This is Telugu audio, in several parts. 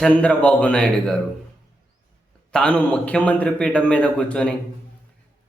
చంద్రబాబు నాయుడు గారు. తాను ముఖ్యమంత్రి పీఠం మీద కూర్చొని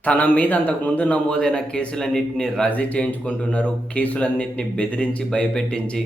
తన మీద అంతకుముందు నమోదైన కేసులన్నింటినీ రాజీ చేయించుకుంటున్నారు. కేసులన్నింటినీ బెదిరించి భయపెట్టించి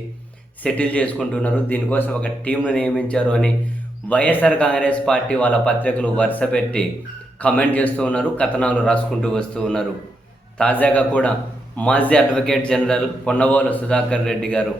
సెటిల్ చేసుకుంటున్నారు. దీనికోసం ఒక టీంను నియమించారు అని వైఎస్ఆర్ కాంగ్రెస్ పార్టీ వాళ్ళ పత్రికలు వరుస పెట్టి కమెంట్ చేస్తూ ఉన్నారు కథనాలు రాసుకుంటూ వస్తూ ఉన్నారు. తాజాగా కూడా మాజీ అడ్వకేట్ జనరల్ పొన్నవోలు సుధాకర్ రెడ్డి గారు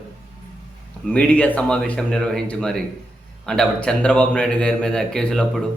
మీడియా సమావేశం నిర్వహించి మరి అంటే అప్పుడు చంద్రబాబు నాయుడు గారి మీద కేసులప్పుడు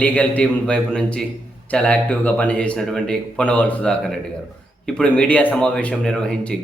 లీగల్ టీం వైపు నుంచి చాలా యాక్టివ్గా పనిచేసినటువంటి పొన్నవాళ్ళు సుధాకర్ రెడ్డి గారు. ఇప్పుడు మీడియా సమావేశం నిర్వహించి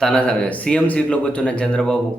తన సీఎం సీట్లో కూర్చున్న చంద్రబాబు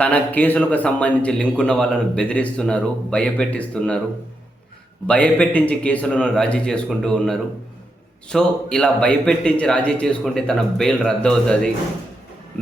తన కేసులకు సంబంధించి లింక్ ఉన్న వాళ్ళను బెదిరిస్తున్నారు భయపెట్టిస్తున్నారు భయపెట్టించి కేసులను రాజీ చేసుకుంటూ ఉన్నారు. సో ఇలా భయపెట్టించి రాజీ చేసుకుంటే తన బెయిల్ రద్దు అవుతుంది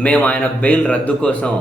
మేము ఆయన బెయిల్ రద్దు కోసం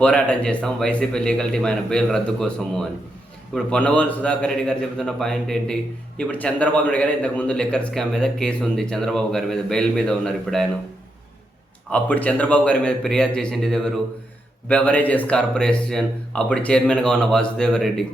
పోరాటం చేస్తాం. వైసీపీ లీగల్ టీం ఆయన బెయిల్ రద్దు కోసము అని. ఇప్పుడు పొన్నవోలు సుధాకర్ రెడ్డి గారు చెబుతున్న పాయింట్ ఏంటి? ఇప్పుడు చంద్రబాబు నాయుడు గారు ఇంతకుముందు లిక్కర్ స్కామ్ మీద కేసు ఉంది. చంద్రబాబు గారి మీద బెయిల్ మీద ఉన్నారు ఇప్పుడు ఆయన. అప్పుడు చంద్రబాబు గారి మీద ఫిర్యాదు చేసింది ఎవరు? బెవరేజెస్ కార్పొరేషన్ అప్పుడు చైర్మన్గా ఉన్న వాసుదేవరెడ్డి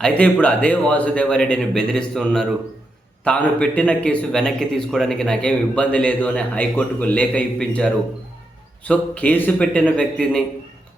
అయితే ఇప్పుడు అదే వాసుదేవరెడ్డిని బెదిరిస్తూ ఉన్నారు. తాను పెట్టిన కేసు వెనక్కి తీసుకోవడానికి నాకేం ఇబ్బంది లేదు అని హైకోర్టుకు లేఖ ఇప్పించారు. సో కేసు పెట్టిన వ్యక్తిని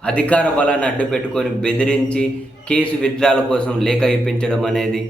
అధికార బలాన్ని అడ్డు పెట్టుకొని బెదిరించి కేసు విత్డ్రాల కోసం లేఖ ఇప్పించడం అనేది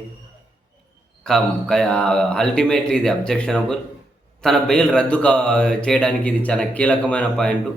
అల్టిమేట్లీ ఇది అబ్జెక్షనబుల్ తన బెయిల్ రద్దు కా చేయడానికి ఇది చాలా కీలకమైన పాయింట్.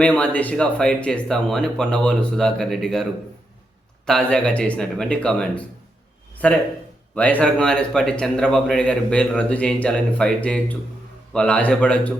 మేము ఆ దిశగా ఫైట్ చేస్తాము అని పొన్నవోలు సుధాకర్ రెడ్డి గారు తాజాగా చేసినటువంటి కామెంట్స్ సరే వైఎస్ఆర్ కాంగ్రెస్ పార్టీ చంద్రబాబు నాయుడు గారి బెయిల్ రద్దు చేయించాలని ఫైట్ చేయొచ్చు. వాళ్ళు ఆశపడవచ్చు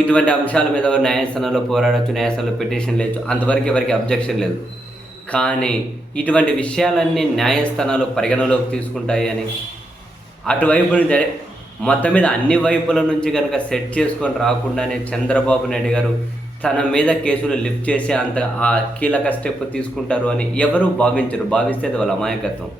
ఇటువంటి అంశాల మీద న్యాయస్థానంలో పోరాడచ్చు న్యాయస్థానంలో పిటిషన్ లేచు అంతవరకు ఎవరికి అబ్జెక్షన్ లేదు. కానీ ఇటువంటి విషయాలన్నీ న్యాయస్థానాలు పరిగణలోకి తీసుకుంటాయి అని అటువైపు నుంచి మొత్తం మీద అన్ని వైపుల నుంచి కనుక సెట్ చేసుకొని రాకుండానే చంద్రబాబు నాయుడు గారు తన మీద కేసులు లిఫ్ట్ చేసి అంత ఆ కీలక స్టెప్ తీసుకుంటారు అని ఎవరు భావించరు. భావిస్తే అది వాళ్ళ అమాయకత్వం.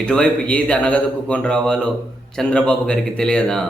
ఎటువైపు ఏది అనగదొక్కుకొని రావాలో చంద్రబాబు గారికి తెలియదా?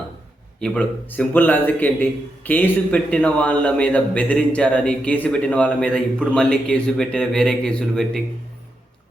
ఇప్పుడు సింపుల్ లాజిక్ ఏంటి? కేసు పెట్టిన వాళ్ళ మీద బెదిరించారని కేసు పెట్టిన వాళ్ళ మీద ఇప్పుడు మళ్ళీ కేసు పెట్టిన వేరే కేసులు పెట్టి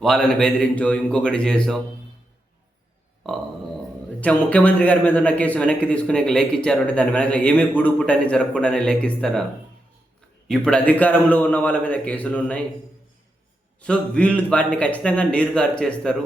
వాళ్ళని బెదిరించో ఇంకొకటి చేసో. ముఖ్యమంత్రి గారి మీద ఉన్న కేసు వెనక్కి తీసుకునే లేఖ అంటే దాని వెనక ఏమీ కూడుపుటని జరగకుండానే లేఖిస్తారా ఇప్పుడు అధికారంలో ఉన్న వాళ్ళ మీద కేసులు ఉన్నాయి. సో వీళ్ళు వాటిని ఖచ్చితంగా నీరుగారు చేస్తారు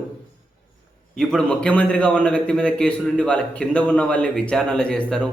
ఇప్పుడు ముఖ్యమంత్రిగా ఉన్న వ్యక్తి మీద కేసులుండి వాళ్ళ కింద ఉన్న వాళ్ళే విచారణలు చేస్తారు.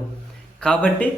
కాబట్టి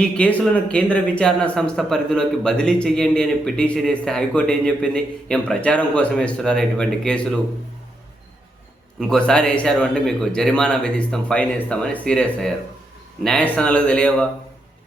ఈ కేసులను కేంద్ర విచారణ సంస్థ పరిధిలోకి బదిలీ చేయండి అని పిటిషన్ వేస్తే హైకోర్టు ఏం చెప్పింది? ఏం ప్రచారం కోసం వేస్తున్నారు ఇటువంటి కేసులు? ఇంకోసారి వేశారు అంటే మీకు జరిమానా విధిస్తాం ఫైన్ వేస్తామని సీరియస్ అయ్యారు. న్యాయస్థానాలకు తెలియవా?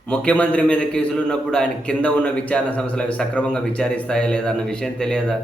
ముఖ్యమంత్రి మీద కేసులు ఉన్నప్పుడు ఆయన కింద ఉన్న విచారణ సంస్థలు అవి సక్రమంగా విచారిస్తాయా లేదా అన్న విషయం తెలియదా?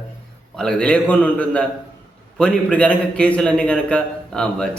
వాళ్ళకి తెలియకుండా ఉంటుందా? పోనీ ఇప్పుడు కనుక కేసులన్నీ కనుక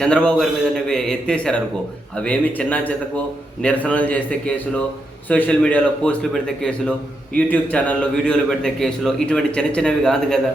చంద్రబాబు గారి మీద ఉన్నవి ఎత్తేసారు అనుకో అవేమి చిన్న చెతకో నిరసనలు చేస్తే కేసులు సోషల్ మీడియాలో పోస్టులు పెడితే కేసులు యూట్యూబ్ ఛానల్లో వీడియోలు పెడితే కేసులు ఇటువంటి చిన్న చిన్నవి కాదు కదా.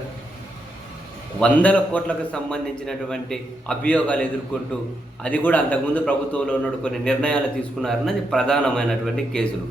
వందల కోట్లకు సంబంధించినటువంటి అభియోగాలు ఎదుర్కొంటూ అది కూడా అంతకుముందు ప్రభుత్వంలో ఉన్న కొన్ని నిర్ణయాలు తీసుకున్నారన్నది ప్రధానమైనటువంటి కేసులు.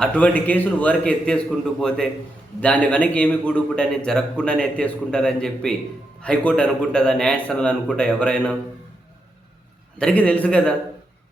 అటువంటి కేసులు వరకు ఎత్తేసుకుంటూ పోతే దాని వెనక ఏమి కూడుపుటని జరగకుండానే ఎత్తేసుకుంటారని చెప్పి హైకోర్టు అనుకుంటుందా? న్యాయస్థానాలు అనుకుంటా ఎవరైనా? అందరికీ తెలుసు కదా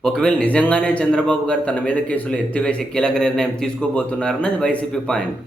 ఒకవేళ నిజంగానే చంద్రబాబు గారు తన మీద కేసులు ఎత్తివేసి కీలక నిర్ణయం తీసుకోబోతున్నారన్నది వైసీపీ పాయింట్.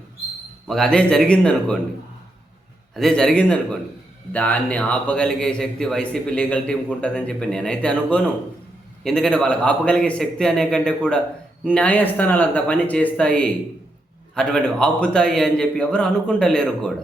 మాకు అదే జరిగింది అనుకోండి అదే జరిగింది అనుకోండి దాన్ని ఆపగలిగే శక్తి వైసీపీ లీగల్ టీంకి ఉంటుందని చెప్పి నేనైతే అనుకోను. ఎందుకంటే వాళ్ళకి ఆపగలిగే శక్తి అనే కంటే కూడా న్యాయస్థానాలు అంత పని చేస్తాయి. అటువంటి ఆపుతాయి అని చెప్పి ఎవరు అనుకుంటలేరు కూడా.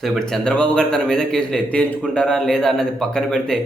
సో ఇప్పుడు చంద్రబాబు గారు తన మీద కేసులు ఎత్తేయించుకుంటారా లేదా అన్నది పక్కన పెడితే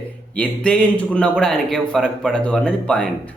ఎత్తేయించుకున్నా కూడా ఆయనకేం ఫరక్ పడదు అన్నది పాయింట్.